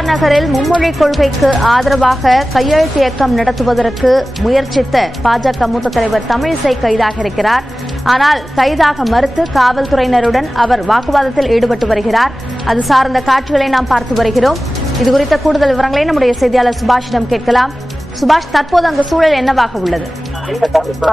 எம்ஜிஆர் நகரில் மும்மொழி கொள்கைக்கு ஆதரவாக கையெழுத்து இயக்கம் நடத்துவதற்கு முயற்சித்த பாஜக மூத்த தலைவர் தமிழிசை கைதாக இருக்கிறார் ஆனால் கைதாக மறுத்து காவல்துறையினருடன் அவர் வாக்குவாதத்தில் ஈடுபட்டு வருகிறார். அது சார்ந்த காட்சிகளை நாம் பார்த்து வருகிறோம். இது குறித்த கூடுதல் விவரங்களை நம்முடைய செய்தியாளர் சுபாஷிடம் கேட்கலாம். சுபாஷ் தற்போது அங்கு சூழல் என்னவாக உள்ளது?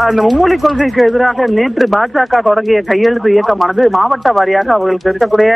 அந்த மும்மொழி கொள்கைக்கு எதிராக நேற்று பாஜக தொடங்கிய கையெழுத்து இயக்கமானது மாவட்ட வாரியாக அவர்களுக்கு இருக்கக்கூடிய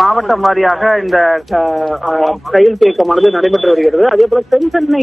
மாவட்டம் வாரியாக இந்த கையெழுத்து இயக்கமானது நடைபெற்று வருகிறது. அதே போல தென் சென்னை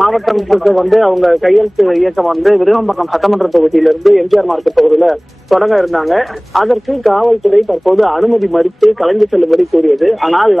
மாவட்டத்துக்கு வந்து அவங்க கையெழுத்து இயக்கம் வந்து விருகம்பாக்கம் சட்டமன்ற தொகுதியிலிருந்து எம்ஜிஆர் மார்க்கெட் பகுதியில தொடங்க இருந்தாங்க. அதற்கு காவல்துறை தற்போது அனுமதி மறுத்து கலைந்து செல்லும்படி கூறியது. ஆனால்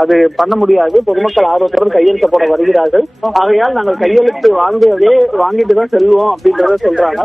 அது பண்ண முடியாது. பொதுமக்கள் ஆர்வத்துடன் கையெழுத்து போட வருகிறார்கள். ஆகையால் நாங்கள் கையெழுத்து வாங்கியதே வாங்கிட்டு தான் செல்வோம் அப்படின்றத சொல்றாங்க.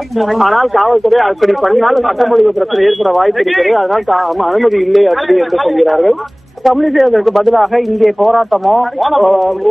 ஆனால் காவல்துறை அப்படி பண்ணாலும் சட்டம் ஒழுங்கு பிரச்சனை ஏற்பட வாய்ப்பு இருக்கிறது. அதனால் அனுமதி இல்லை அப்படி என்று சொல்கிறார்கள். தமிழிசை பதிலாக இங்கே போராட்டமோ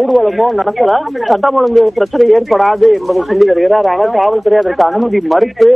ஊர்வலமோ நடத்தல. சட்டம் ஒழுங்கு பிரச்சனை ஏற்படாது என்பதை சொல்லி வருகிறார். ஆனால் காவல்துறை அதற்கு அனுமதி மறுத்து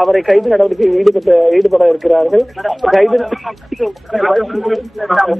அவரை கைது நடவடிக்கையில் ஈடுபட்டு ஈடுபட இருக்கிறார்கள். கைது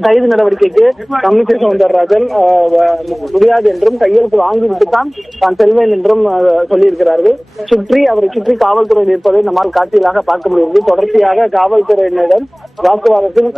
கைது நடவடிக்கைக்கு தமிழிசை சவுந்தரராஜன் முடியாது என்றும் கையெழுத்து வாங்கிவிட்டு தான் தான் செல்வேன் என்றும் சொல்லியிருக்கிறார்கள். சுற்றி அவரை சுற்றி காவல்துறை நிற்பதை நம்மால் காட்சிகளாக பார்க்க முடிகிறது. தொடர்ச்சியாக காவல்துறையினரிடம் வாக்குவாதத்தில்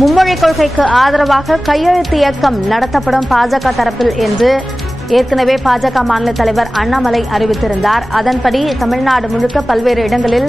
மும்மொழி கொள்கைக்கு ஆதரவாக கையெழுத்து இயக்கம் நடத்தப்படும் பாஜக தரப்பில் என்று ஏற்கனவே பாஜக மாநில தலைவர் அண்ணாமலை அறிவித்திருந்தார். அதன்படி தமிழ்நாடு முழுக்க பல்வேறு இடங்களில்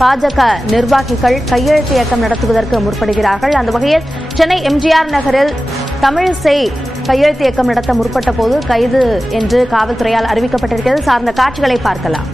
பாஜக நிர்வாகிகள் கையெழுத்து இயக்கம் நடத்துவதற்கு முற்படுகிறார்கள். அந்த வகையில் சென்னை எம்ஜிஆர் நகரில் தமிழிசை கையெழுத்து இயக்கம் நடத்த முற்பட்ட போது கைது என்று காவல்துறையால் அறிவிக்கப்பட்டிருக்கிறது. சார்ந்த காட்சிகளை பார்க்கலாம்.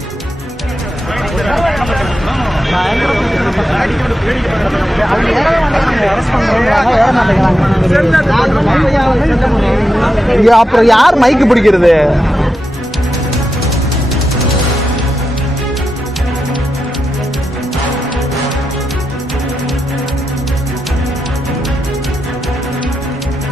அப்புறம் யார் மைக்கு பிடிக்கிறது?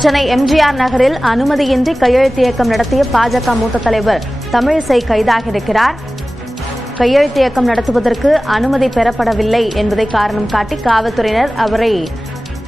சென்னை எம்ஜிஆர் நகரில் அனுமதியின்றி கையெழுத்து இயக்கம் நடத்திய பாஜக மூத்த தலைவர் தமிழிசை கைதாகியிருக்கிறார். கையெழுத்து இயக்கம் நடத்துவதற்கு அனுமதி பெறப்படவில்லை என்பதை காரணம் காட்டி காவல்துறையினர் அவரை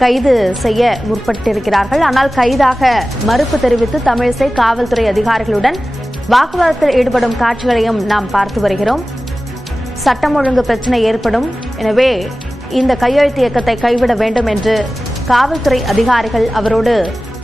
கைது செய்ய முற்பட்டிருக்கிறார்கள். ஆனால் கைதாக மறுப்பு தெரிவித்து தமிழிசை காவல்துறை அதிகாரிகளுடன் வாக்குவாதத்தில் ஈடுபடும் காட்சிகளையும் நாம் பார்த்து வருகிறோம். சட்டம் ஒழுங்கு பிரச்சனை ஏற்படும். எனவே இந்த கையெழுத்து இயக்கத்தை கைவிட வேண்டும் என்று காவல்துறை அதிகாரிகள் அவரோடு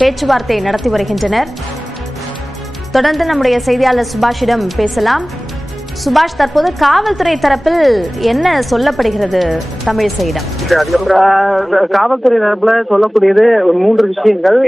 பேச்சுவார்த்தை நடத்தி வருகின்றனர். தொடர்ந்து நம்முடைய செய்தியாளர் சுபாஷிடம் பேசலாம். சுபாஷ் தற்போது காவல்துறை தரப்பில் என்ன சொல்லப்படுகிறது தமிழிசையிடம் காவல்துறை தரப்புல சொல்லக்கூடியது ஒரு மூன்று விஷயங்கள்.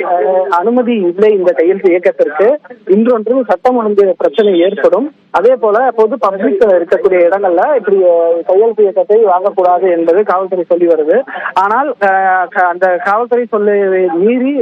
அனுமதி இல்லை இந்த கையெழுத்து இயக்கத்திற்கு. இன்னொன்று சட்டம் ஒழுங்கு பிரச்சனை ஏற்படும். அதே போல பொது பப்ளிக் இருக்கக்கூடிய இடங்கள்ல இப்படி கையெழுத்து இயக்கத்தை வாங்கக்கூடாது என்பது காவல்துறை சொல்லி வருது. ஆனால் அஹ், அந்த காவல்துறை சொல்ல மீறி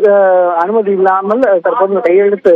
அனுமதி இல்லாமல் தற்போது இந்த கையெழுத்து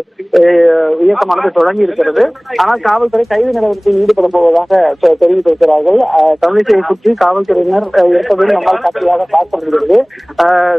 இயக்கமானது தொடங்கி இருக்கிறது. ஆனால் காவல்துறை கைது நடவடிக்கையில் ஈடுபட போவதாக தெரிவித்திருக்கிறார்கள். தமிழிசையை சுற்றி காவல்துறையினர் இருப்பதை நம்மால் காட்சியாக பார்க்க முடிகிறது.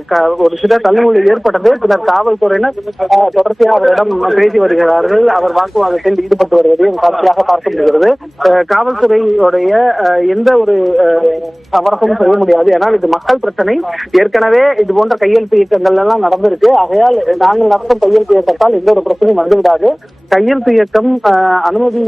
க- ஒரு சில தள்ளுமொழி ஏற்பட்டது. பின்னர் காவல்துறையினர் அஹ், தொடர்ச்சியாக அவரிடம் பேசி வருகிறார்கள். அவர் வாக்குவாதத்தில் ஈடுபட்டு வருவதையும் காட்சியாக பார்க்க முடிகிறது அஹ், காவல்துறையுடைய அஹ், எந்த ஒரு அஹ், சமரசமும் செய்ய முடியாது. ஏன்னால் இது மக்கள் பிரச்சனை. ஏற்கனவே இது போன்ற கையெழுத்து இயக்கங்கள் எல்லாம் நடந்திருக்கு. ஆகையால் நாங்கள் நடத்தும் கையெழுத்து இயக்கத்தால் எந்த ஒரு பிரச்சனையும் வந்துவிடாது. கையெழுத்து இயக்கம் அஹ், அனுமதி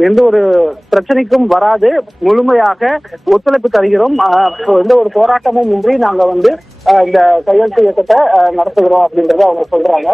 எந்த ஒரு பிரச்சனைக்கும் வராது. முழுமையாக ஒத்துழைப்பு தருகிறோம். ஆஹ் எந்த ஒரு போராட்டமும் இன்றி நாங்க வந்து ஆஹ் இந்த கையெழுத்து இயக்கத்தை நடத்துகிறோம் அப்படின்றத அவங்க சொல்றாங்க.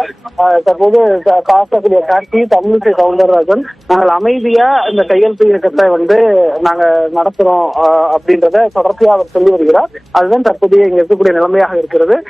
தற்போது க- பார்க்கக்கூடிய காட்சி தமிழிசை சவுந்தரராஜன் நாங்கள் அமைதியா இந்த கையெழுத்து இயக்கத்தை வந்து நாங்க நடத்துறோம் ஆஹ் அப்படின்றத தொடர்ச்சியா அவர் சொல்லி வருகிறார். அதுதான் தற்போதைய இங்க இருக்கக்கூடிய நிலைமையாக இருக்கிறது.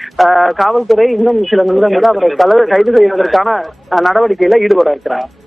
காவல்துறை இன்னும் சில நிமிடங்களில் அவரை கல- கைது செய்வதற்கான நடவடிக்கையில ஈடுபட இருக்கிறார்.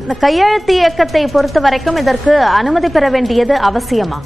இந்த கையெழுத்து இயக்கத்தை பொறுத்த வரைக்கும் இதற்கு அனுமதி பெற வேண்டியது அவசியமா?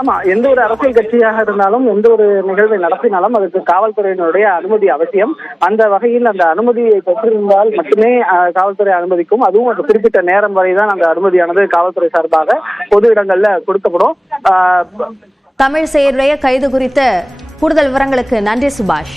ஆமா எந்த ஒரு அரசியல் கட்சியாக இருந்தாலும் எந்த ஒரு நிகழ்வை நடத்தினாலும் அதுக்கு காவல்துறையினுடைய அனுமதி அவசியம். அந்த வகையில் அந்த அனுமதியை பெற்றிருந்தால் மட்டுமே காவல்துறை அனுமதிக்கும். அதுவும் அந்த குறிப்பிட்ட நேரம் வரை தான் அந்த அனுமதியானது காவல்துறை சார்பாக பொது இடங்கள்ல கொடுக்கப்படும். ஆஹ், தமிழிசையுடைய கைது குறித்த கூடுதல் விவரங்களுக்கு நன்றி சுபாஷ்.